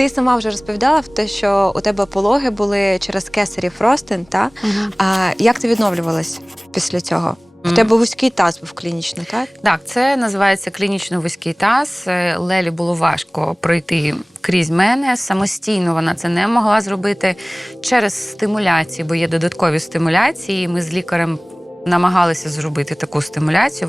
Ти сама вже розповідала в те, що у тебе пологи були через кесарі Фростен, та? А як ти відновлювалась після цього? В тебе вузький таз був клінічно, так? Так, це називається клінічно вузький таз. Е, Лелі було важко пройти крізь мене. Самостійно вона це не могла зробити через стимуляції, бо є додаткові стимуляції. Ми з лікарем. Намагалися зробити таку стимуляцію.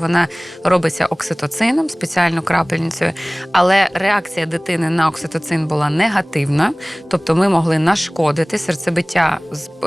Вона робиться окситоцином, спеціально крапельницею, але реакція дитини на окситоцин була негативна, тобто ми могли нашкодити, серцебиття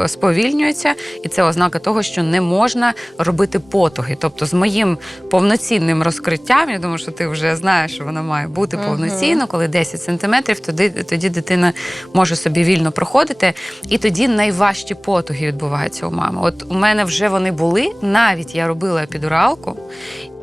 сповільнюється, і це ознака того, що не можна робити потуги. Тобто, з моїм повноцінним розкриттям, я думаю, що ти вже знаєш, що воно має бути повноцінно, коли 10 сантиметрів, тоді, тоді дитина може собі вільно проходити. І тоді найважчі потуги відбуваються у мами. От у мене вже вони були, навіть я робила епідуралку.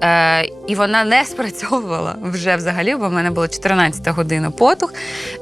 Е, і вона не спрацьовувала вже взагалі, бо в мене була 14 година потуг.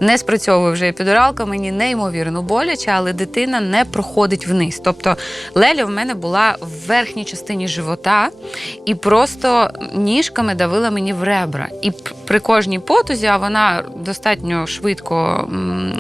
Не спрацьовує вже епідуралка, мені неймовірно боляче, але дитина не проходить вниз. Тобто Леля в мене була в верхній частині живота і просто ніжками давила мені в ребра. І при кожній потузі, а вона достатньо швидко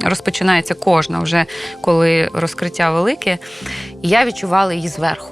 розпочинається кожна, вже коли розкриття велике, я відчувала її зверху.